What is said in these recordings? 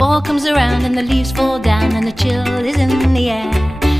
fall comes around and the leaves fall down and the chill is in the air.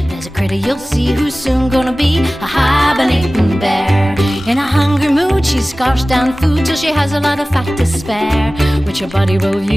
There's a critter you'll see who's soon gonna be a hibernating bear. In a hungry mood, she scarfs down food till she has a lot of fat to spare, which her body will use.